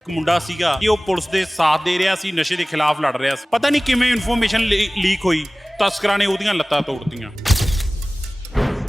ਇੱਕ ਮੁੰਡਾ ਸੀਗਾ ਕਿ ਉਹ ਪੁਲਿਸ ਦੇ ਸਾਥ ਦੇ ਰਿਹਾ ਸੀ, ਨਸ਼ੇ ਦੇ ਖਿਲਾਫ ਲੜ ਰਿਹਾ ਸੀ। ਪਤਾ ਨਹੀਂ ਕਿਵੇਂ ਇਨਫੋਰਮੇਸ਼ਨ ਲੀਕ ਹੋਈ, ਤਸਕਰਾਂ ਨੇ ਉਹਦੀਆਂ ਲੱਤਾਂ ਤੋੜਤੀਆਂ।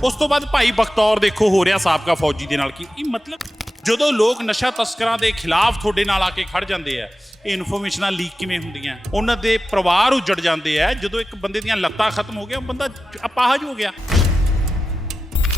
ਉਸ ਤੋਂ ਬਾਅਦ ਭਾਈ ਬਖਤੌਰ ਦੇਖੋ ਹੋ ਰਿਹਾ ਸਾਬਕਾ ਫੌਜੀ ਦੇ ਨਾਲ ਕੀ, ਇਹ ਮਤਲਬ ਜਦੋਂ ਲੋਕ ਨਸ਼ਾ ਤਸਕਰਾਂ ਦੇ ਖਿਲਾਫ ਤੁਹਾਡੇ ਨਾਲ ਆ ਕੇ ਖੜ ਜਾਂਦੇ ਆ, ਇਹ ਇਨਫੋਰਮੇਸ਼ਨਾਂ ਲੀਕ ਕਿਵੇਂ ਹੁੰਦੀਆਂ? ਉਹਨਾਂ ਦੇ ਪਰਿਵਾਰ ਉਜੜ ਜਾਂਦੇ ਆ, ਜਦੋਂ ਇੱਕ ਬੰਦੇ ਦੀਆਂ ਲੱਤਾਂ ਖਤਮ ਹੋ ਗਿਆ ਉਹ ਬੰਦਾ ਅਪਾਹਜ ਹੋ ਗਿਆ।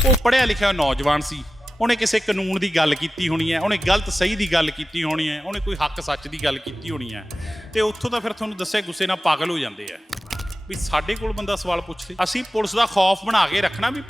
ਉਹ ਪੜਿਆ ਲਿਖਿਆ ਨੌਜਵਾਨ ਸੀ। ਉਹਨੇ ਕਿਸੇ ਕਾਨੂੰਨ ਦੀ ਗੱਲ ਕੀਤੀ ਹੋਣੀ ਹੈ, ਉਹਨੇ ਗਲਤ ਸਹੀ ਦੀ ਗੱਲ ਕੀਤੀ ਹੋਣੀ ਹੈ, ਉਹਨੇ ਕੋਈ ਹੱਕ ਸੱਚ ਦੀ ਗੱਲ ਕੀਤੀ ਹੋਣੀ ਹੈ, ਤੇ ਉੱਥੋਂ ਤਾਂ ਫਿਰ ਤੁਹਾਨੂੰ ਦੱਸਿਆ ਗੁੱਸੇ ਨਾਲ ਪਾਗਲ ਹੋ ਜਾਂਦੇ ਆ। ਵੀ ਸਾਡੇ ਕੋਲ ਬੰਦਾ ਸਵਾਲ ਪੁੱਛਦੇ ਅਸੀਂ ਪੁਲਿਸ ਦਾ ਖੌਫ ਬਣਾ ਕੇ ਰੱਖਣਾ ਵੀ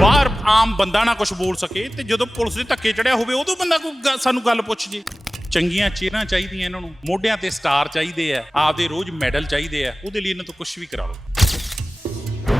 ਬਾਹਰ ਆਮ ਬੰਦਾ ਨਾ ਕੁਝ ਬੋਲ ਸਕੇ, ਤੇ ਜਦੋਂ ਪੁਲਿਸ ਦੇ ਧੱਕੇ ਚੜਿਆ ਹੋਵੇ, ਉਦੋਂ ਬੰਦਾ ਕੋਈ ਗ- ਸਾਨੂੰ ਗੱਲ ਪੁੱਛ ਜੇ। ਚੰਗੀਆਂ ਚਿਹਰਾਂ ਚਾਹੀਦੀਆਂ ਇਹਨਾਂ ਨੂੰ, ਮੋਢਿਆਂ ਤੇ ਸਟਾਰ ਚਾਹੀਦੇ ਆ, ਆਪਦੇ ਰੋਜ਼ ਮੈਡਲ ਚਾਹੀਦੇ ਆ, ਉਹਦੇ ਲਈ ਇਹਨਾਂ ਤੋਂ ਕੁਝ ਵੀ ਕਰਾ ਲਓ।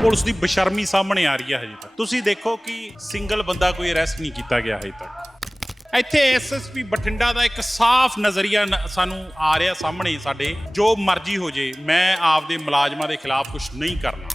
ਪੁਲਿਸ ਦੀ ਬਸ਼ਰਮੀ ਸਾਹਮਣੇ ਆ ਰਹੀ ਹੈ ਹਜੇ ਤੱਕ। ਤੁਸੀਂ ਦੇਖੋ ਕਿ ਸਿੰਗਲ ਬੰਦਾ ਕੋਈ ਅਰੈਸਟ ਨਹੀਂ ਕੀਤਾ ਗਿਆ ਹਜੇ ਤੱਕ। ਇੱਥੇ ਐਸਐਸਪੀ ਬਠਿੰਡਾ ਦਾ ਇੱਕ ਸਾਫ਼ ਨਜ਼ਰੀਆ ਸਾਨੂੰ ਆ ਰਿਹਾ ਸਾਹਮਣੇ ਸਾਡੇ। ਜੋ ਮਰਜ਼ੀ ਹੋ ਜੇ ਮੈਂ ਆਪਦੇ ਮੁਲਾਜ਼ਮਾਂ ਦੇ ਖਿਲਾਫ ਕੁਝ ਨਹੀਂ ਕਰਨਾ।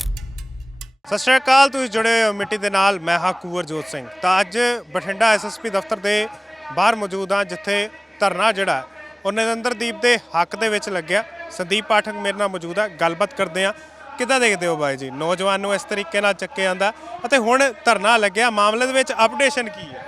ਸਤਿ ਸ਼੍ਰੀ ਅਕਾਲ ਤੁਸੀਂ ਜੁੜੇ ਹੋ ਮਿੱਟੀ ਦੇ ਨਾਲ ਮੈਂ ਹਾਂ ਕੁਵਰਜੋਤ ਸਿੰਘ। ਤਾਂ ਅੱਜ ਬਠਿੰਡਾ ਐਸਐਸਪੀ ਦਫ਼ਤਰ ਦੇ ਬਾਹਰ ਮੌਜੂਦ ਹਾਂ ਜਿੱਥੇ ਧਰਨਾ ਜਿਹੜਾ ਹੈ, ਉਹ ਨਰਿੰਦਰਦੀਪ ਦੇ ਹੱਕ ਦੇ ਵਿੱਚ ਲੱਗਿਆ। ਸੰਦੀਪ ਪਾਠਕ ਮੇਰੇ ਨਾਲ ਮੌਜੂਦ ਹੈ ਗੱਲਬਾਤ ਕਰਦੇ ਹਾਂ। ਕਿੱਦਾਂ ਦੇਖਦੇ ਹੋ ਬਾਈ ਜੀ? ਨੌਜਵਾਨ ਨੂੰ ਇਸ ਤਰੀਕੇ ਨਾਲ ਚੱਕਿਆ ਜਾਂਦਾ ਅਤੇ ਹੁਣ ਧਰਨਾ ਲੱਗਿਆ। ਮਾਮਲੇ ਦੇ ਵਿੱਚ ਅਪਡੇਸ਼ਨ ਕੀ ਹੈ?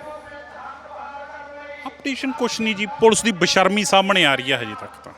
ਅਪਡੇਸ਼ਨ ਕੁਛ ਨਹੀਂ ਜੀ, ਪੁਲਿਸ ਦੀ ਬਸ਼ਰਮੀ ਸਾਹਮਣੇ ਆ ਰਹੀ ਹੈ ਹਜੇ ਤੱਕ ਤਾਂ।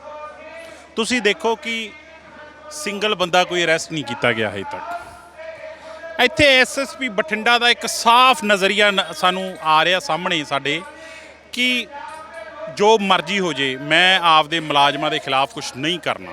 ਤੁਸੀਂ ਦੇਖੋ ਕਿ ਸਿੰਗਲ ਬੰਦਾ ਕੋਈ ਅਰੈਸਟ ਨਹੀਂ ਕੀਤਾ ਗਿਆ ਹਜੇ ਤੱਕ। ਇੱਥੇ ਐਸਐਸਪੀ ਬਠਿੰਡਾ ਦਾ ਇੱਕ ਸਾਫ਼ ਨਜ਼ਰੀਆ ਨ- ਸਾਨੂੰ ਆ ਰਿਹਾ ਸਾਹਮਣੇ ਸਾਡੇ ਕਿ ਜੋ ਮਰਜ਼ੀ ਹੋ ਜੇ, ਮੈਂ ਆਪਦੇ ਮੁਲਾਜ਼ਮਾਂ ਦੇ ਖਿਲਾਫ ਕੁਝ ਨਹੀਂ ਕਰਨਾ।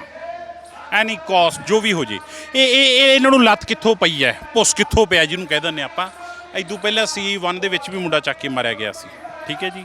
ਐਨੀ ਕਾਸਟ ਜੋ ਵੀ ਹੋ ਜੇ। ਇਹ ਇਹ ਇਹ ਇਹਨਾਂ ਨੂੰ ਲੱਤ ਕਿੱਥੋਂ ਪਈ ਹੈ? ਪੁੱਸ ਕਿੱਥੋਂ ਪਿਆ ਜਿਹਨੂੰ ਕਹਿ ਦਿੰਦੇ ਆਪਾਂ। ਐਦੂ ਪਹਿਲਾਂ ਸੀ 1 ਦੇ ਵਿੱਚ ਵੀ ਮੁੰਡਾ ਚੱਕ ਕੇ ਮਾਰਿਆ ਗਿਆ ਸੀ। ਠੀਕ ਹੈ ਜੀ?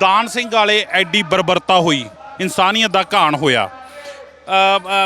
ਦਾਨ ਸਿੰਘ ਵਾਲੇ ਐਡੀ ਬਰਬਰਤਾ ਹੋਈ। ਇਨਸਾਨੀਅਤ ਦਾ ਘਾਣ ਹੋਇਆ।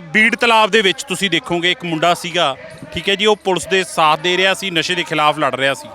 ਬੀੜ ਤਲਾਬ ਦੇ ਵਿੱਚ ਤੁਸੀਂ ਦੇਖੋਗੇ, ਇੱਕ ਮੁੰਡਾ ਸੀਗਾ। ਠੀਕ ਹੈ ਜੀ? ਉਹ ਪੁਲਿਸ ਦੇ ਸਾਥ ਦੇ ਰਿਹਾ ਸੀ, ਨਸ਼ੇ ਦੇ ਖਿਲਾਫ ਲੜ ਰਿਹਾ ਸੀ।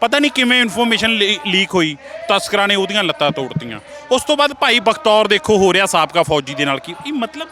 ਪਤਾ ਨਹੀਂ ਕਿਵੇਂ ਇਨਫੋਰਮੇਸ਼ਨ ਲੀਕ ਹੋਈ। ਤਸਕਰਾਂ ਨੇ ਉਹਦੀਆਂ ਲੱਤਾਂ ਤੋੜਤੀਆਂ। ਉਸ ਤੋਂ ਬਾਅਦ ਭਾਈ ਬਖਤੌਰ ਦੇਖੋ, ਹੋ ਰਿਹਾ ਸਾਬਕਾ ਫੌਜੀ ਦੇ ਨਾਲ। ਕੀ ਇਹ ਮਤਲਬ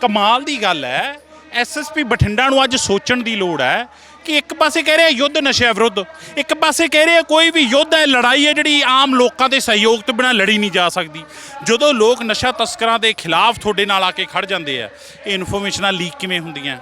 ਕਮਾਲ ਦੀ ਗੱਲ ਹੈ ਐਸਐਸਪੀ ਬਠਿੰਡਾ ਨੂੰ ਅੱਜ ਸੋਚਣ ਦੀ ਲੋੜ ਹੈ ਕਿ ਇੱਕ ਪਾਸੇ ਕਹਿ ਰਿਹਾ ਯੁੱਧ ਨਸ਼ਿਆਂ ਵਿਰੁੱਧ, ਇੱਕ ਪਾਸੇ ਕਹਿ ਰਿਹਾ ਕੋਈ ਵੀ ਯੁੱਧ ਹੈ, ਲੜਾਈ ਹੈ ਜਿਹੜੀ ਆਮ ਲੋਕਾਂ ਦੇ ਸਹਿਯੋਗ ਤੋਂ ਬਿਨਾਂ ਲੜੀ ਨਹੀਂ ਜਾ ਸਕਦੀ। ਜਦੋਂ ਲੋਕ ਨਸ਼ਾ ਤਸਕਰਾਂ ਦੇ ਖਿਲਾਫ ਤੁਹਾਡੇ ਨਾਲ ਆ ਕੇ ਖੜ ਜਾਂਦੇ ਆ, ਇਹ ਇਨਫੋਰਮੇਸ਼ਨਾਂ ਲੀਕ ਕਿਵੇਂ ਹੁੰਦੀਆਂ?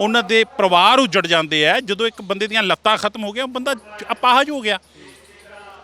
ਉਹਨਾਂ ਦੇ ਪਰਿਵਾਰ ਉੱਜੜ ਜਾਂਦੇ ਆ, ਜਦੋਂ ਇੱਕ ਬੰਦੇ ਦੀਆਂ ਲੱਤਾਂ ਖਤਮ ਹੋ ਗਿਆ, ਉਹ ਬੰਦਾ ਅਪਾਹਜ ਹੋ ਗਿਆ।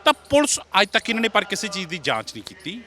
ਤਾਂ ਪੁਲਿਸ ਅੱਜ ਤੱਕ ਇਹਨਾਂ ਨੇ ਪਰ ਕਿਸੇ ਚੀਜ਼ ਦੀ ਜਾਂਚ ਨਹੀਂ ਕੀਤੀ।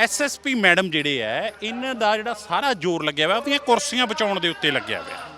ਐਸਐਸਪੀ ਮੈਡਮ ਜਿਹੜੇ ਆ ਇਹਨਾਂ ਦਾ ਜਿਹੜਾ ਸਾਰਾ ਜ਼ੋਰ ਲੱਗਿਆ ਹੋਇਆ, ਉਹਦੀਆਂ ਕੁਰਸੀਆਂ ਬਚਾਉਣ ਦੇ ਉੱਤੇ ਲੱਗਿਆ ਹੋਇਆ।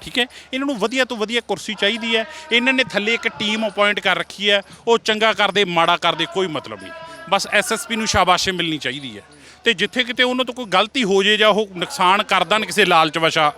ਠੀਕ ਹੈ ਇਹਨਾਂ ਨੂੰ ਵਧੀਆ ਤੋਂ ਵਧੀਆ ਕੁਰਸੀ ਚਾਹੀਦੀ ਹੈ ਇਹਨਾਂ ਨੇ ਥੱਲੇ ਇੱਕ ਟੀਮ ਅਪਾਇੰਟ ਕਰ ਰੱਖੀ ਹੈ ਉਹ ਚੰਗਾ ਕਰਦੇ, ਮਾੜਾ ਕਰਦੇ, ਕੋਈ ਮਤਲਬ ਨਹੀਂ। ਬਸ ਐਸਐਸਪੀ ਨੂੰ ਸ਼ਾਬਾਸ਼ੇ ਮਿਲਣੀ ਚਾਹੀਦੀ ਹੈ ਤੇ ਜਿੱਥੇ ਕਿਤੇ ਉਹਨਾਂ ਤੋਂ ਕੋਈ ਗਲਤੀ ਹੋ ਜੇ ਜਾਂ ਉਹ ਨੁਕਸਾਨ ਕਰ ਕਿਸੇ ਲਾਲਚ ਵਸ਼ਾ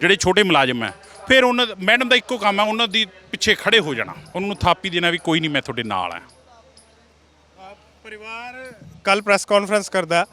ਜਿਹੜੇ ਛੋਟੇ ਮੁਲਾਜ਼ਮ ਹੈ ਫਿਰ ਉਹਨਾਂ ਮੈਡਮ ਦਾ ਇੱਕੋ ਕੰਮ ਹੈ ਉਹਨਾਂ ਦੀ ਪਿੱਛੇ ਖੜੇ ਹੋ ਜਾਣਾ। ਉਹਨਾਂ ਨੂੰ ਥਾਪੀ ਦੇਣਾ ਵੀ ਕੋਈ ਨਹੀਂ, ਮੈਂ ਤੁਹਾਡੇ ਨਾਲ ਹਾਂ ਪਰਿਵਾਰ ਕੱਲ ਪ੍ਰੈਸ ਕਾਨਫਰੰਸ ਕਰਦਾ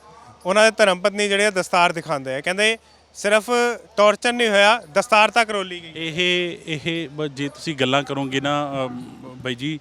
ਉਹਨਾਂ ਦੇ ਧਰਮ ਪਤਨੀ ਜਿਹੜੇ ਆ ਦਸਤਾਰ ਦਿਖਾਉਂਦੇ ਆ। ਕਹਿੰਦੇ ਸਿਰਫ ਟੌਰਚਰ ਨਹੀਂ ਹੋਇਆ ਦਸਤਾਰ ਤੱਕ ਰੋਲੀ ਗਈ। ਇਹ ਇਹ ਬ- ਜੇ ਤੁਸੀਂ ਗੱਲਾਂ ਕਰੋਗੇ ਨਾ ਅਮ, ਬਾਈ ਜੀ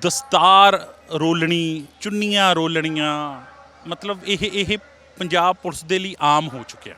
ਦਸਤਾਰ ਰੋਲਣੀ ਚੁੰਨੀਆਂ ਰੋਲਣੀਆਂ ਮਤਲਬ ਇਹ ਇਹ ਪੰਜਾਬ ਪੁਲਿਸ ਦੇ ਲਈ ਆਮ ਹੋ ਚੁੱਕਿਆ।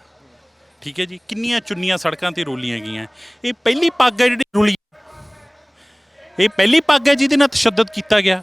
ਠੀਕ ਹੈ ਜੀ ਕਿੰਨੀਆਂ ਚੁੰਨੀਆਂ ਸੜਕਾਂ ਤੇ ਰੋਲੀਆਂ ਗਈਆਂ। ਇਹ ਪਹਿਲੀ ਪੱਗ ਹੈ ਜਿਹੜੀ ਰੋਲੀ। ਇਹ ਪਹਿਲੀ ਪੱਗ ਹੈ ਜਿਹਦੇ ਨਾਲ ਤਸ਼ੱਦਦ ਕੀਤਾ ਗਿਆ।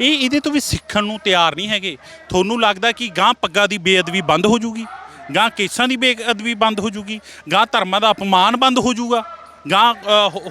ਇਹ ਇਹਦੇ ਤੋਂ ਵੀ ਸਿੱਖਣ ਨੂੰ ਤਿਆਰ ਨਹੀਂ ਹੈਗੇ। ਤੁਹਾਨੂੰ ਲੱਗਦਾ ਕਿ ਗਾਂ ਪੱਗਾਂ ਦੀ ਬੇਅਦਬੀ ਬੰਦ ਹੋ ਜੂਗੀ? ਗਾਂ ਕੇਸਾਂ ਦੀ ਬੇਅਦਬੀ ਬੰਦ ਹੋ ਜੂਗੀ? ਗਾਂ ਧਰਮਾਂ ਦਾ ਅਪਮਾਨ ਬੰਦ ਹੋ ਜੂਗਾ? ਗਾਂ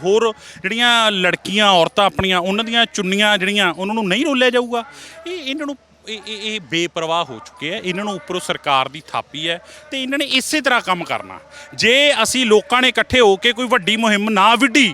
ਹੋਰ ਜਿਹੜੀਆਂ ਲੜਕੀਆਂ, ਔਰਤਾਂ ਆਪਣੀਆਂ, ਉਹਨਾਂ ਦੀਆਂ ਚੁੰਨੀਆਂ ਜਿਹੜੀਆਂ, ਉਹਨਾਂ ਨੂੰ ਨਹੀਂ ਰੋਲਿਆ ਜਾਊਗਾ? ਇਹ ਇਹਨਾਂ ਨੂੰ, ਇਹ ਇਹ ਇਹ ਬੇਪਰਵਾਹ ਹੋ ਚੁੱਕੇ ਆ। ਇਹਨਾਂ ਨੂੰ ਉੱਪਰੋਂ ਸਰਕਾਰ ਦੀ ਥਾਪੀ ਹੈ ਤੇ ਇਹਨਾਂ ਨੇ ਇਸੇ ਤਰ੍ਹਾਂ ਕੰਮ ਕਰਨਾ। ਜੇ ਅਸੀਂ ਲੋਕਾਂ ਨੇ ਇਕੱਠੇ ਹੋ ਕੇ ਕੋਈ ਵੱਡੀ ਮੁਹਿੰਮ ਨਾ ਵਿੱਢੀ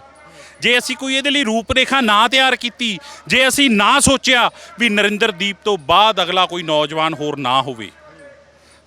ਜੇ ਅਸੀਂ ਕੋਈ ਇਹਦੇ ਲਈ ਰੂਪਰੇਖਾ ਨਾ ਤਿਆਰ ਕੀਤੀ ਜੇ ਅਸੀਂ ਨਾ ਸੋਚਿਆ ਵੀ ਨਰਿੰਦਰਦੀਪ ਤੋਂ ਬਾਅਦ ਅਗਲਾ ਕੋਈ ਨੌਜਵਾਨ ਹੋਰ ਨਾ ਹੋਵੇ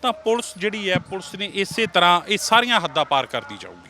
ਤਾਂ ਪੁਲਿਸ ਜਿਹੜੀ ਹੈ ਪੁਲਿਸ ਨੇ ਇਸੇ ਤਰ੍ਹਾਂ ਇਹ ਸਾਰੀਆਂ ਹੱਦਾਂ ਪਾਰ ਕਰਦੀ ਜਾਊਗੀ।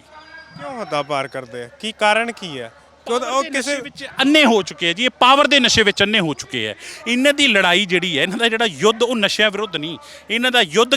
ਕਿਉਂ ਹੱਦਾਂ ਪਾਰ ਕਰਦੇ ਆ? ਕੀ ਕਾਰਨ ਕੀ ਹੈ? ਉਹ- ਕਿਸੇ ਵਿੱਚ ਅੰਨੇ ਹੋ ਚੁੱਕੇ ਆ ਜੀ ਇਹ ਪਾਵਰ ਦੇ ਨਸ਼ੇ ਵਿੱਚ ਅੰਨੇ ਹੋ ਚੁੱਕੇ ਆ। ਇਹਨਾਂ ਦੀ ਲੜਾਈ ਜਿਹੜੀ ਹੈ ਇਹਨਾਂ ਦਾ ਜਿਹੜਾ ਯੁੱਧ ਉਹ ਨਸ਼ਿਆਂ ਵਿਰੁੱਧ ਨਹੀਂ ਇਹਨਾਂ ਦਾ ਯੁੱਧ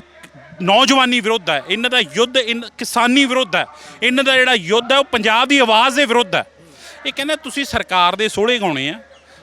ਨੌਜਵਾਨੀ ਵਿਰੁੱਧ ਹੈ ਇਹਨਾਂ ਦਾ ਯੁੱਧ ਕਿਸਾਨੀ ਵਿਰੁੱਧ ਹੈ ਇਹਨਾਂ ਦਾ ਜਿਹੜਾ ਯੁੱਧ ਹੈ ਉਹ ਪੰਜਾਬ ਦੀ ਆਵਾਜ਼ ਦੇ ਵਿਰੁੱਧ ਹੈ। ਇਹ ਕਹਿੰਦਾ ਤੁਸੀਂ ਸਰਕਾਰ ਦੇ ਸੋਹਲੇ ਗਾਉਣੇ ਆ,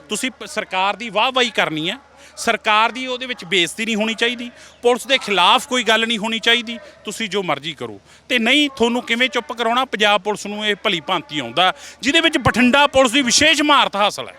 ਤੁਸੀਂ ਪ- ਸਰਕਾਰ ਦੀ ਵਾਹਵਾਹੀ ਕਰਨੀ ਹੈ ਸਰਕਾਰ ਦੀ ਉਹਦੇ ਵਿੱਚ ਬੇਇੱਜ਼ਤੀ ਨਹੀਂ ਹੋਣੀ ਚਾਹੀਦੀ, ਪੁਲਿਸ ਦੇ ਖਿਲਾਫ ਕੋਈ ਗੱਲ ਨਹੀਂ ਹੋਣੀ ਚਾਹੀਦੀ, ਤੁਸੀਂ ਜੋ ਮਰਜ਼ੀ ਕਰੋ। ਤੇ ਨਹੀਂ, ਤੁਹਾਨੂੰ ਕਿਵੇਂ ਚੁੱਪ ਕਰਾਉਣਾ? ਪੰਜਾਬ ਪੁਲਿਸ ਨੂੰ ਇਹ ਭਲੀ ਭਾਂਤੀ ਆਉਂਦਾ, ਜਿਹਦੇ ਵਿੱਚ ਬਠਿੰਡਾ ਪੁਲਿਸ ਦੀ ਵਿਸ਼ੇਸ਼ ਮਹਾਰਤ ਹਾਸਲ ਹੈ।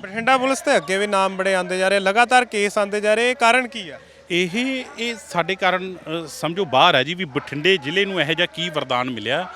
ਬਠਿੰਡਾ ਪੁਲਿਸ ਤੇ ਅੱਗੇ ਵੀ ਨਾਮ ਬੜੇ ਆਉਂਦੇ ਜਾ ਰਹੇ ਲਗਾਤਾਰ ਕੇਸ ਆਉਂਦੇ ਜਾ ਰਹੇ ਇਹ ਕਾਰਨ ਕੀ ਆ? ਇਹ ਇਹ ਸਾਡੇ ਕਾਰਨ ਅ, ਸਮਝੋ ਬਾਹਰ ਹੈ ਜੀ ਵੀ ਬਠਿੰਡੇ ਜ਼ਿਲ੍ਹੇ ਨੂੰ ਇਹੋ ਜਿਹਾ ਕੀ ਵਰਦਾਨ ਮਿਲਿਆ।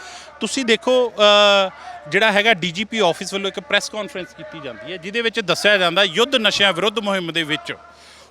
ਤੁਸੀਂ ਦੇਖੋ ਅ, ਜਿਹੜਾ ਹੈਗਾ ਡੀਜੀਪੀ ਆਫਿਸ ਵੱਲੋਂ ਇੱਕ ਪ੍ਰੈਸ ਕਾਨਫਰੰਸ ਕੀਤੀ ਜਾਂਦੀ ਹੈ ਜਿਹਦੇ ਵਿੱਚ ਦੱਸਿਆ ਜਾਂਦਾ ਯੁੱਧ ਨਸ਼ਿਆਂ ਵਿਰੁੱਧ ਮੁਹਿੰਮ ਦੇ ਵਿੱਚ।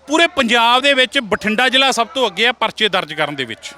ਪੂਰੇ ਪੰਜਾਬ ਦੇ ਵਿੱਚ ਬਠਿੰਡਾ ਜ਼ਿਲ੍ਹਾ ਸਭ ਤੋਂ ਅੱਗੇ ਆ ਪਰਚੇ ਦਰਜ ਕਰਨ ਦੇ ਵਿੱਚ।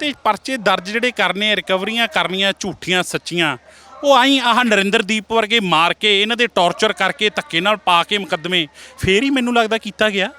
ਤੇ ਪਰਚੇ ਦਰਜ ਜਿਹੜੇ ਕਰਨੇ ਆ ਰਿਕਵਰੀਆਂ ਕਰਨੀਆਂ ਝੂਠੀਆਂ ਸੱਚੀਆਂ ਉਹ ਆਈ ਆਹ ਨਰਿੰਦਰਦੀਪ ਵਰਗੇ ਮਾਰ ਕੇ ਇਹਨਾਂ ਦੇ ਟੌਰਚਰ ਕਰਕੇ ਧੱਕੇ ਨਾਲ ਪਾ ਕੇ ਮੁਕੱਦਮੇ ਫੇਰ ਹੀ ਮੈਨੂੰ ਲੱਗਦਾ ਕੀਤਾ ਗਿਆ।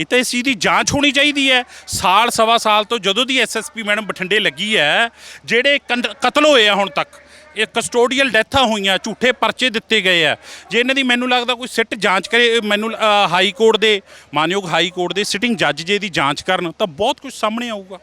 ਇਹ ਤਾਂ ਇਸ ਚੀਜ਼ ਦੀ ਜਾਂਚ ਹੋਣੀ ਚਾਹੀਦੀ ਹੈ। ਸਾਲ ਸਵਾ ਸਾਲ ਤੋਂ ਜਦੋਂ ਦੀ ਐਸਐਸਪੀ ਮੈਡਮ ਬਠਿੰਡੇ ਲੱਗੀ ਹੈ ਜਿਹੜੇ ਕੰਡ- ਕਤਲ ਹੋਏ ਆ ਹੁਣ ਤੱਕ ਇਹ ਕਸਟੋਡੀਅਲ ਡੈਥਾਂ ਹੋਈਆਂ ਝੂਠੇ ਪਰਚੇ ਦਿੱਤੇ ਗਏ ਆ। ਜੇ ਇਹਨਾਂ ਦੀ ਮੈਨੂੰ ਲੱਗਦਾ ਕੋਈ ਸਿੱਟ ਜਾਂਚ ਕਰੇ ਇਹ ਮੈਨੂੰ ਅ, ਹਾਈ ਕੋਰਟ ਦੇ ਮਾਨਯੋਗ ਹਾਈ ਕੋਰਟ ਦੇ ਸਿਟਿੰਗ ਜੱਜ ਜੇ ਦੀ ਜਾਂਚ ਕਰਨ ਤਾਂ ਬਹੁਤ ਕੁਝ ਸਾਹਮਣੇ ਆਊਗਾ।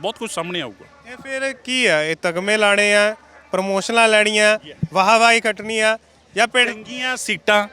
ਬਹੁਤ ਕੁਝ ਸਾਹਮਣੇ ਆਊਗਾ। ਇਹ ਫਿਰ ਕੀ ਆ? ਇਹ ਤਗਮੇ ਲਾਣੇ ਆ ਪ੍ਰਮੋਸ਼ਨਾਂ ਲੈਣੀਆਂ ਵਾਹਵਾਹੀ ਕੱਟਣੀ ਆ ਜਾਂ ਪਿੰਡ ਚੰਗੀਆਂ ਸੀਟਾਂ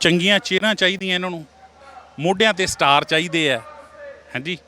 ਚੰਗੀਆਂ ਚੇਅਰਾਂ ਚਾਹੀਦੀਆਂ ਇਹਨਾਂ ਨੂੰ। ਮੋਢਿਆਂ ਤੇ ਸਟਾਰ ਚਾਹੀਦੇ ਆ, ਹਾਂਜੀ?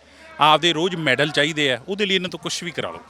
ਆਪਦੇ ਰੋਜ਼ ਮੈਡਲ ਚਾਹੀਦੇ ਆ, ਉਹਦੇ ਲਈ ਇਹਨਾਂ ਤੋਂ ਕੁਝ ਵੀ ਕਰਾ ਲਓ।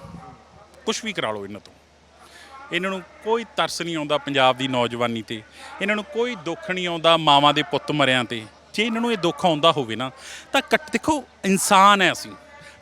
ਕੁਝ ਵੀ ਕਰਾ ਲਓ ਇਹਨਾਂ ਤੋਂ। ਇਹਨਾਂ ਨੂੰ ਕੋਈ ਤਰਸ ਨਹੀਂ ਆਉਂਦਾ ਪੰਜਾਬ ਦੀ ਨੌਜਵਾਨੀ ਤੇ। ਇਹਨਾਂ ਨੂੰ ਕੋਈ ਦੁੱਖ ਨਹੀਂ ਆਉਂਦਾ ਮਾਵਾਂ ਦੇ ਪੁੱਤ ਮਰਿਆਂ ਤੇ। ਜੇ ਇਹਨਾਂ ਨੂੰ ਇਹ ਦੁੱਖ ਆਉਂਦਾ ਹੋਵੇ ਨਾ, ਤਾਂ ਕੱਟ ਦੇਖੋ, ਇਨਸਾਨ ਹੈ ਅਸੀਂ।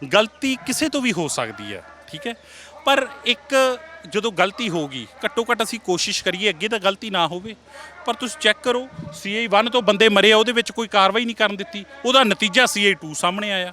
ਗਲਤੀ ਕਿਸੇ ਤੋਂ ਵੀ ਹੋ ਸਕਦੀ ਹੈ, ਠੀਕ ਹੈ? ਪਰ ਇੱਕ ਜਦੋਂ ਗਲਤੀ ਹੋਗੀ ਘੱਟੋ ਘੱਟ ਅਸੀਂ ਕੋਸ਼ਿਸ਼ ਕਰੀਏ ਅੱਗੇ ਤਾਂ ਗਲਤੀ ਨਾ ਹੋਵੇ ਪਰ ਤੁਸੀਂ ਚੈੱਕ ਕਰੋ ਸੀਆਈ 1 ਤੋਂ ਬੰਦੇ ਮਰੇ ਆ ਉਹਦੇ ਵਿੱਚ ਕੋਈ ਕਾਰਵਾਈ ਨਹੀਂ ਕਰਨ ਦਿੱਤੀ ਉਹਦਾ ਨਤੀਜਾ ਸੀਆਈ 2 ਸਾਹਮਣੇ ਆਇਆ।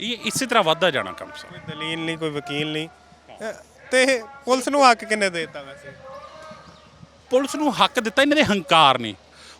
ਇਹ ਇਸੇ ਤਰ੍ਹਾਂ ਵੱਧਦਾ ਜਾਣਾ ਕੰਮ ਸਾਰਾ। ਕੋਈ ਦਲੀਲ ਨਹੀਂ ਕੋਈ ਵਕੀਲ ਨਹੀਂ। ਅ, ਤੇ ਪੁਲਿਸ ਨੂੰ ਹੱਕ ਕਿੰਨੇ ਦੇ ਦਿੱਤਾ ਵੈਸੇ? ਪੁਲਿਸ ਨੂੰ ਹੱਕ ਦਿੱਤਾ ਇਹਨਾਂ ਦੇ ਹੰਕਾਰ ਨੇ।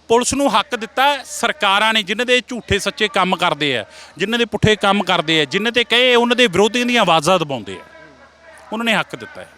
ਪੁਲਿਸ ਨੂੰ ਹੱਕ ਦਿੱਤਾ ਸਰਕਾਰਾਂ ਨੇ ਜਿਨ੍ਹਾਂ ਦੇ ਝੂਠੇ ਸੱਚੇ ਕੰਮ ਕਰਦੇ ਆ ਜਿਨ੍ਹਾਂ ਦੇ ਪੁੱਠੇ ਕੰਮ ਕਰਦੇ ਆ ਜਿਨ੍ਹਾਂ ਤੇ ਕਹੇ ਉਹਨਾਂ ਦੇ ਵਿਰੋਧੀਆਂ ਦੀਆਂ ਆਵਾਜ਼ਾਂ ਦਬਾਉਂਦੇ ਆ। ਉਹਨਾਂ ਨੇ ਹੱਕ ਦਿੱਤਾ ਹੈ।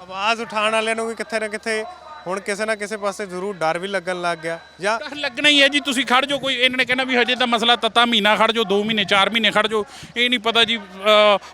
ਆਵਾਜ਼ ਉਠਾਉਣ ਵਾਲਿਆਂ ਨੂੰ ਵੀ ਕਿੱਥੇ ਨਾ ਕਿੱਥੇ ਹੁਣ ਕਿਸੇ ਨਾ ਕਿਸੇ ਪਾਸੇ ਜ਼ਰੂਰ ਡਰ ਵੀ ਲੱਗਣ ਲੱਗ ਗਿਆ। ਜਾਂ ਡਰ ਲੱਗਣਾ ਹੀ ਹੈ ਜੀ ਤੁਸੀਂ ਖੜ ਜਾਓ ਕੋਈ ਇਹਨਾਂ ਨੇ ਕਹਿਣਾ ਵੀ ਹਜੇ ਤਾਂ ਮਸਲਾ ਤੱਤਾ ਮਹੀਨਾ ਖੜ ਜਾਓ 2 ਮਹੀਨੇ 4 ਮਹੀਨੇ ਖੜ ਜਾਓ। ਇਹ ਨਹੀਂ ਪਤਾ ਜੀ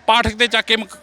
ਪਾਠਕ ਤੇ ਚੱਕ ਕੇ ਮੁਕ-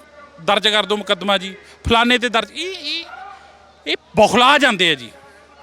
ਦਰਜ ਕਰ ਦਿਓ ਮੁਕੱਦਮਾ ਜੀ ਫਲਾਣੇ ਤੇ ਦਰਜ ਇਹ ਇਹ ਇਹ ਬੌਖਲਾ ਜਾਂਦੇ ਆ ਜੀ।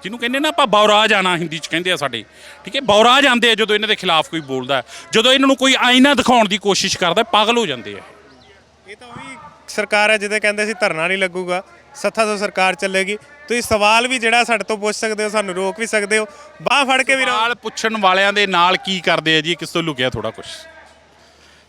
ਜਿਹਨੂੰ ਕਹਿੰਦੇ ਨਾ ਆਪਾਂ ਬੌਰਾ ਜਾਣਾ ਹਿੰਦੀ ਚ ਕਹਿੰਦੇ ਆ ਸਾਡੇ ਠੀਕ ਹੈ? ਬੌਰਾ ਜਾਂਦੇ ਆ ਜਦੋਂ ਇਹਨਾਂ ਦੇ ਖਿਲਾਫ ਕੋਈ ਬੋਲਦਾ ਹੈ। ਜਦੋਂ ਇਹਨਾਂ ਨੂੰ ਕੋਈ ਆਇਨਾ ਦਿਖਾਉਣ ਦੀ ਕੋਸ਼ਿਸ਼ ਕਰਦਾ ਹੈ, ਪਾਗਲ ਹੋ ਜਾਂਦੇ ਆ ਇਹ। ਤਾਂ ਉਹੀ ਸਰਕਾਰ ਹੈ ਜਿਹਦੇ ਕਹਿੰਦੇ ਸੀ ਧਰਨਾ ਨਹੀਂ ਲੱਗੂਗਾ ਸੱਥਾ ਤੋਂ ਸਰਕਾਰ ਚੱਲੇਗੀ। ਤੁਸੀਂ ਸਵਾਲ ਵੀ ਜਿਹੜਾ ਸਾਡੇ ਤੋਂ ਪੁੱਛ ਸਕਦੇ ਹੋ ਸਾਨੂੰ ਰੋਕ ਵੀ ਸਕਦੇ ਹੋ। ਬਾਹ ਫੜ ਕੇ ਵੀ ਸਵਾਲ ਪੁੱਛਣ ਵਾਲਿਆਂ ਦੇ ਨਾਲ ਕੀ ਕਰਦੇ ਆ ਜੀ? ਕਿਸ ਤੋਂ ਲੁਕਿਆ ਥੋੜਾ ਕੁਝ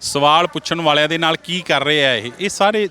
ਸਵਾਲ ਪੁੱਛਣ ਵਾਲਿਆਂ ਦੇ ਨਾਲ ਕੀ ਕਰ ਰਹੇ ਆ ਇਹ? ਇਹ ਸਾਰੇ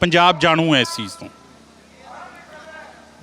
ਪੰਜਾਬ ਜਾਣੂ ਹੈ ਇਸ ਚੀਜ਼ ਤੋਂ।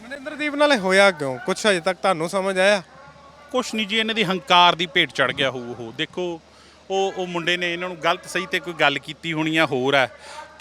ਮਨਿੰਦਰਦੀਪ ਨਾਲ ਹੋਇਆ ਕਿਉਂ? ਕੁਛ ਹਜੇ ਤੱਕ ਤੁਹਾਨੂੰ ਸਮਝ ਆਇਆ? ਕੁਛ ਨਹੀਂ ਜੀ ਇਹਨਾਂ ਦੀ ਹੰਕਾਰ ਦੀ ਭੇਟ ਚੜ ਗਿਆ ਹੋਊ ਉਹ। ਦੇਖੋ ਉਹ ਉਹ ਮੁੰਡੇ ਨੇ ਇਹਨਾਂ ਨੂੰ ਗਲਤ ਸਹੀ ਤੇ ਕੋਈ ਗੱਲ ਕੀਤੀ ਹੋਣੀ ਆ ਹੋਰ ਆ।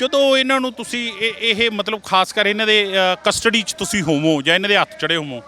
ਜਦੋਂ ਇਹਨਾਂ ਨੂੰ ਤੁਸੀਂ ਇਹ ਇਹ ਮਤਲਬ ਖਾਸ ਕਰ ਇਹਨਾਂ ਦੇ ਕਸਟਡੀ 'ਚ ਤੁਸੀਂ ਹੋਵੋ ਜਾਂ ਇਹਨਾਂ ਦੇ ਹੱਥ ਚੜੇ ਹੋਵੋ,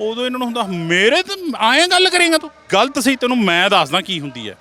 ਉਦੋਂ ਇਹਨਾਂ ਨੂੰ ਹੁੰਦਾ, ਮੇਰੇ ਤੇ ਆਏ ਗੱਲ ਕਰੇਗਾ ਤੂੰ? ਗਲਤ ਸੀ ਤੈਨੂੰ ਮੈਂ ਦੱਸਦਾ ਕੀ ਹੁੰਦੀ ਹੈ।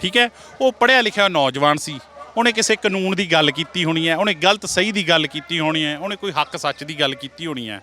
ਠੀਕ ਹੈ? ਉਹ ਪੜ੍ਹਿਆ ਲਿਖਿਆ ਨੌਜਵਾਨ ਸੀ। ਉਹਨੇ ਕਿਸੇ ਕਾਨੂੰਨ ਦੀ ਗੱਲ ਕੀਤੀ ਹੋਣੀ ਹੈ, ਉਹਨੇ ਗਲਤ ਸਹੀ ਦੀ ਗੱਲ ਕੀਤੀ ਹੋਣੀ ਹੈ, ਉਹਨੇ ਕੋਈ ਹੱਕ ਸੱਚ ਦੀ ਗੱਲ ਕੀਤੀ ਹੋਣੀ ਹੈ।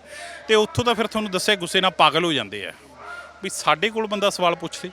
ਤੇ ਉੱਥੋਂ ਤਾਂ ਫਿਰ ਤੁਹਾਨੂੰ ਦੱਸਿਆ ਗੁੱਸੇ ਨਾਲ ਪਾਗਲ ਹੋ ਜਾਂਦੇ ਆ। ਵੀ ਸਾਡੇ ਕੋਲ ਬੰਦਾ ਸਵਾਲ ਪੁੱਛਦੇ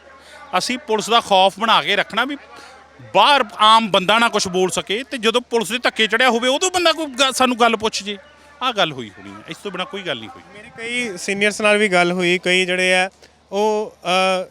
ਅਸੀਂ ਪੁਲਿਸ ਦਾ ਖੌਫ ਬਣਾ ਕੇ ਰੱਖਣਾ ਵੀ ਬਾਹਰ ਆਮ ਬੰਦਾ ਨਾ ਕੁਝ ਬੋਲ ਸਕੇ ਤੇ ਜਦੋਂ ਪੁਲਿਸ ਦੇ ਧੱਕੇ ਚੜਿਆ ਹੋਵੇ, ਉਦੋਂ ਬੰਦਾ ਕੋਈ ਗ- ਸਾਨੂੰ ਗੱਲ ਪੁੱਛ ਜੇ। ਆਹ ਗੱਲ ਹੋਈ ਹੋਣੀ ਹੈ। ਇਸ ਤੋਂ ਬਿਨਾ ਕੋਈ ਗੱਲ ਨਹੀਂ ਹੋਈ। ਮੇਰੀ ਕਈ ਸੀਨੀਅਰਸ ਨਾਲ ਵੀ ਗੱਲ ਹੋਈ, ਕਈ ਜਿਹੜੇ ਆ, ਉਹ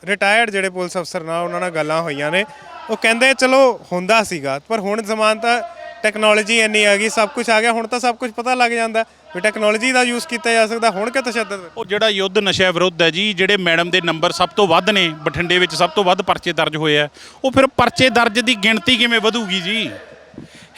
ਰਿਟਾਇਰਡ ਜਿਹੜੇ ਪੁਲਿਸ ਅਫਸਰ ਨਾਲ ਉਹਨਾਂ ਨਾਲ ਗੱਲਾਂ ਹੋਈਆਂ ਨੇ। ਉਹ ਕਹਿੰਦੇ, ਚਲੋ, ਹੁੰਦਾ ਸੀਗਾ, ਪਰ ਹੁਣ ਜ਼ਮਾਨ ਤਾਂ ਟੈਕਨੋਲੋਜੀ ਇੰਨੀ ਆ ਗਈ, ਸਭ ਕੁਝ ਆ ਗਿਆ, ਹੁਣ ਤਾਂ ਸਭ ਕੁਝ ਪਤਾ ਲੱਗ ਜਾਂਦਾ। ਵੀ ਟੈਕਨੋਲੋਜੀ ਦਾ ਯੂਜ਼ ਕੀਤਾ ਜਾ ਸਕਦਾ, ਹੁਣ ਕਿ ਤਸ਼ੱਦਦ ਉਹ ਜਿਹੜਾ ਯੁੱਧ ਨਸ਼ਾ ਵਿਰੁੱਧ ਹੈ ਜੀ, ਜਿਹੜੇ ਮੈਡਮ ਦੇ ਨੰਬਰ ਸਭ ਤੋਂ ਵੱਧ ਨੇ, ਬਠਿੰਡੇ ਵਿੱਚ ਸਭ ਤੋਂ ਵੱਧ ਪਰਚੇ ਦਰਜ ਹੋਏ ਆ, ਉਹ ਫਿਰ ਪਰਚੇ ਦਰਜ ਦੀ ਗਿਣਤੀ ਕਿਵੇਂ ਵਧੂਗੀ ਜੀ?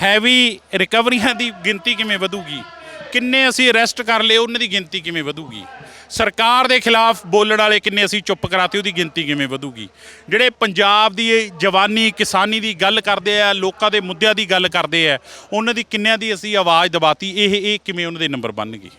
ਹੈਵੀ ਰਿਕਵਰੀਆਂ ਦੀ ਗਿਣਤੀ ਕਿਵੇਂ ਵਧੂਗੀ? ਕਿੰਨੇ ਅਸੀਂ ਅਰੈਸਟ ਕਰ ਲਏ ਉਹਨਾਂ ਦੀ ਗਿਣਤੀ ਕਿਵੇਂ ਵਧੂਗੀ? ਸਰਕਾਰ ਦੇ ਖਿਲਾਫ ਬੋਲਣ ਵਾਲੇ ਕਿੰਨੇ ਅਸੀਂ ਚੁੱਪ ਕਰਾਤੇ ਉਹਦੀ ਗਿਣਤੀ ਕਿਵੇਂ ਵਧੂਗੀ? ਜਿਹੜੇ ਪੰਜਾਬ ਦੀ ਜਵਾਨੀ ਕਿਸਾਨੀ ਦੀ ਗੱਲ ਕਰਦੇ ਆ ਲੋਕਾਂ ਦੇ ਮੁੱਦਿਆਂ ਦੀ ਗੱਲ ਕਰਦੇ ਆ ਉਹਨਾਂ ਦੀ ਕਿੰਨਿਆਂ ਦੀ ਅਸੀਂ ਆਵਾਜ਼ ਦਬਾਤੀ ਇਹ ਇਹ ਕਿਵੇਂ ਉਹਨਾਂ ਦੇ ਨੰਬਰ ਬਣਨਗੇ?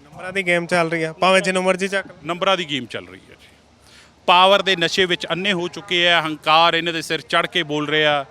ਨੰਬਰਾਂ ਦੀ ਗੇਮ ਚੱਲ ਰਹੀ ਆ ਭਾਵੇਂ ਜਿਹਨੂੰ ਮਰਜ਼ੀ ਚੱਕ। ਨੰਬਰਾਂ ਦੀ ਗੇਮ ਚੱਲ ਰਹੀ ਹੈ ਜੀ। ਪਾਵਰ ਦੇ ਨਸ਼ੇ ਵਿੱਚ ਅੰਨੇ ਹੋ ਚੁੱਕੇ ਆ ਹੰਕਾਰ ਇਹਨਾਂ ਦੇ ਸਿਰ ਚੜ ਕੇ ਬੋਲ ਰਿਹਾ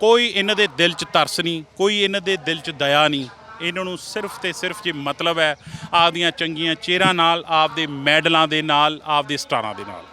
ਕੋਈ ਇਹਨਾਂ ਦੇ ਦਿਲ 'ਚ ਤਰਸ ਨਹੀਂ ਕੋਈ ਇਹਨਾਂ ਦੇ ਦਿਲ 'ਚ ਦਇਆ ਨਹੀਂ ਇਹਨਾਂ ਨੂੰ ਸਿਰਫ ਤੇ ਸਿਰਫ ਜੇ ਮਤਲਬ ਹੈ ਆਪਦੀਆਂ ਚੰਗੀਆਂ ਚਿਹਰਾ ਨਾਲ ਆਪਦੇ ਮੈਡਲਾਂ ਦੇ ਨਾਲ ਆਪਦੇ ਸਟਾਰਾਂ ਦੇ ਨਾਲ।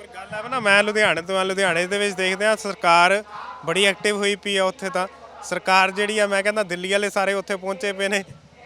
ਪਰ ਗੱਲ ਹੈ ਨਾ ਮੈਂ ਲੁਧਿਆਣੇ ਤੋਂ ਆ ਲੁਧਿਆਣੇ ਦੇ ਵਿੱਚ ਦੇਖਦੇ ਆ ਸਰਕਾਰ ਬੜੀ ਐਕਟਿਵ ਹੋਈ ਪਈ ਆ ਉੱਥੇ ਤਾਂ। ਸਰਕਾਰ ਜਿਹੜੀ ਆ ਮੈਂ ਕਹਿੰਦਾ ਦਿੱਲੀ ਵਾਲੇ ਸਾਰੇ ਉੱਥੇ ਪਹੁੰਚੇ ਪਏ ਨੇ।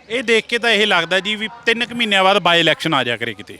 ਇਹ ਦੇਖ ਕੇ ਤਾਂ ਇਹ ਲੱਗਦਾ ਜੀ ਵੀ ਤਿੰਨ ਕੁ ਮਹੀਨਿਆਂ ਬਾਅਦ ਬਾਈ ਇਲੈਕਸ਼ਨ ਆ ਜਾ ਕਰੇ ਕਿਤੇ।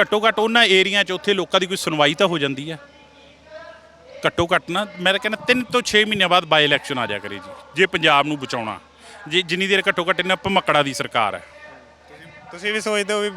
ਘੱਟੋ ਘੱਟ ਉਹਨਾਂ ਏਰੀਆ 'ਚ ਉੱਥੇ ਲੋਕਾਂ ਦੀ ਕੋਈ ਸੁਣਵਾਈ ਤਾਂ ਹੋ ਜਾਂਦੀ ਹੈ। ਘੱਟੋ ਘੱਟ ਨਾ ਮੈਂ ਕਹਿੰਦਾ 3 ਤੋਂ 6 ਮਹੀਨਿਆਂ ਬਾਅਦ ਬਾਈ ਇਲੈਕਸ਼ਨ ਆ ਜਾ ਕਰੇ ਜੀ ਜੇ ਪੰਜਾਬ ਨੂੰ ਬਚਾਉਣਾ। ਜੇ ਜਿੰਨੀ ਦੇਰ ਘੱਟੋ ਘੱਟ ਇਹਨਾਂ ਭਮਕੜਾ ਦੀ ਸਰਕਾਰ ਹੈ। ਤੁਸੀਂ ਵੀ ਸੋਚਦੇ ਹੋ ਵੀ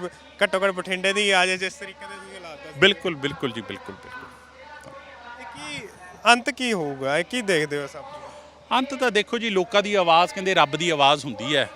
ਘੱਟੋ ਘੱਟ ਬਠਿੰਡੇ ਦੀ ਆ ਜਾਏ ਜਿਸ ਤਰੀਕੇ ਦੇ ਤੁਸੀਂ ਹਾਲਾਤ ਦੱਸੇ। ਬਿਲਕੁਲ ਬਿਲਕੁਲ ਜੀ ਬਿਲਕੁਲ ਬਿਲਕੁਲ। ਇਹ ਕੀ ਅੰਤ ਕੀ ਹੋਊਗਾ? ਇਹ ਕੀ ਦੇਖਦੇ ਹੋ ਸਭ? ਤੋਂ ਅੰਤ ਤਾਂ ਦੇਖੋ ਜੀ ਲੋਕਾਂ ਦੀ ਆਵਾਜ਼ ਕਹਿੰਦੇ ਰੱਬ ਦੀ ਆਵਾਜ਼ ਹੁੰਦੀ ਹੈ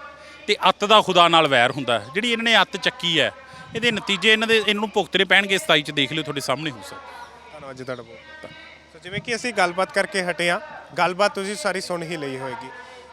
ਤੇ ਅੱਤ ਦਾ ਖੁਦਾ ਨਾਲ ਵੈਰ ਹੁੰਦਾ ਹੈ। ਜਿਹੜੀ ਇਹਨਾਂ ਨੇ ਅੱਤ ਚੱਕੀ ਹੈ ਇਹਦੇ ਨਤੀਜੇ ਇਹਨਾਂ ਦੇ ਇਹਨਾਂ ਨੂੰ ਭੁਗਤਣੇ ਪੈਣਗੇ 27 ਚ ਦੇਖ ਲਿਓ ਤੁਹਾਡੇ ਸਾਹਮਣੇ ਹੋ ਸਕਦਾ। ਧੰਨਵਾਦ ਜੀ ਤੁਹਾਡਾ ਬਹੁਤ। ਸੋ ਜਿਵੇਂ ਕਿ ਅਸੀਂ ਗੱਲਬਾਤ ਕਰਕੇ ਹਟੇ ਹਾਂ ਗੱਲਬਾਤ ਤੁਸੀਂ ਸਾਰੀ ਸੁਣ ਹੀ ਲਈ ਹੋਏਗੀ।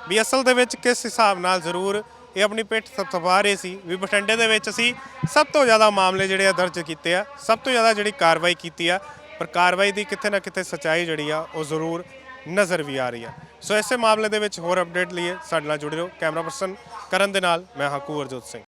ਵੀ ਅਸਲ ਦੇ ਵਿੱਚ ਕਿਸ ਹਿਸਾਬ ਨਾਲ ਜ਼ਰੂਰ ਇਹ ਆਪਣੀ ਪਿੱਠ ਥਪਥਪਾ ਰਹੇ ਸੀ, ਵੀ ਬਠਿੰਡੇ ਦੇ ਵਿੱਚ ਅਸੀਂ ਸਭ ਤੋਂ ਜ਼ਿਆਦਾ ਮਾਮਲੇ ਜਿਹੜੇ ਆ ਦਰਜ ਕੀਤੇ ਆ, ਸਭ ਤੋਂ ਜ਼ਿਆਦਾ ਜਿਹੜੀ ਕਾਰਵਾਈ ਕੀਤੀ ਆ, ਪਰ ਕਾਰਵਾਈ ਦੀ ਕਿਤੇ ਨਾ ਕਿਤੇ ਸਚਾਈ ਜਿਹੜੀ ਆ, ਉਹ ਜ਼ਰੂਰ ਨਜ਼ਰ ਵੀ ਆ ਰਹੀ ਆ। ਸੋ ਇਸੇ ਮਾਮਲੇ ਦੇ ਵਿੱਚ ਹੋਰ ਅਪਡੇਟ ਲਈ ਸਾਡੇ ਨਾਲ ਜੁੜੇ ਰਹੋ, ਕੈਮਰਾ ਪਰਸਨ ਕਰਨ ਦੇ ਨਾਲ ਮੈਂ ਹਾਂ ਕੁਵਰਜੋਤ ਸਿੰਘ।